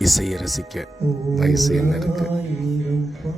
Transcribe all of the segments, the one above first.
இசையை ரசிக்க வயசு என்ன இருக்கு?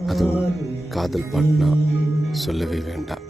அதுவும் காதல் பாட்னா சொல்லவே வேண்டாம்.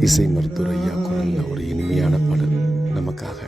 இசை மருத்துவர் ஐயா குரல்ல ஒரு இனிமையான பாடல் நமக்காக.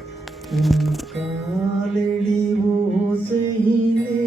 காலடி ஓசையிலே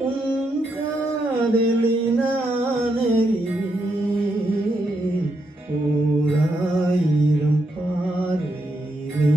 உன் ஓராயிரம் பார்வையிலே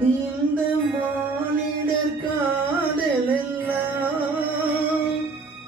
இந்த மானிடர் காதலெல்லாம்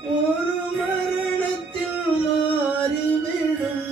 ஒரு மரணத்தில் மாறிவிடும்.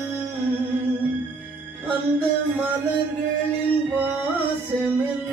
அந்த மலர்களின் வாசமெல்லாம்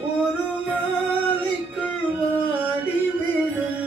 ஒரு மாலைக்குள் வாடிவிடும்.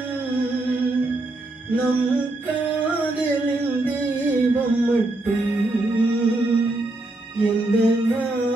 நம் காதலின் தெய்வம் மட்டும். எந்த நான்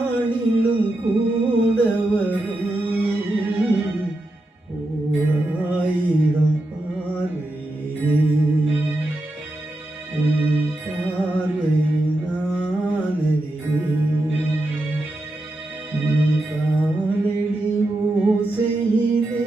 ஓசையிலே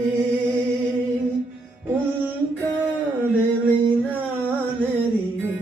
உன் காதலை நான் அறிவேன்.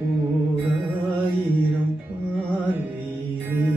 ஓராயிரம் பார்வையிலே.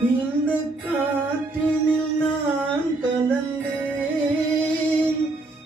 இந்த காற்றினில் நான் கலந்தேன்.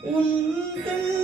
உன் கண்களை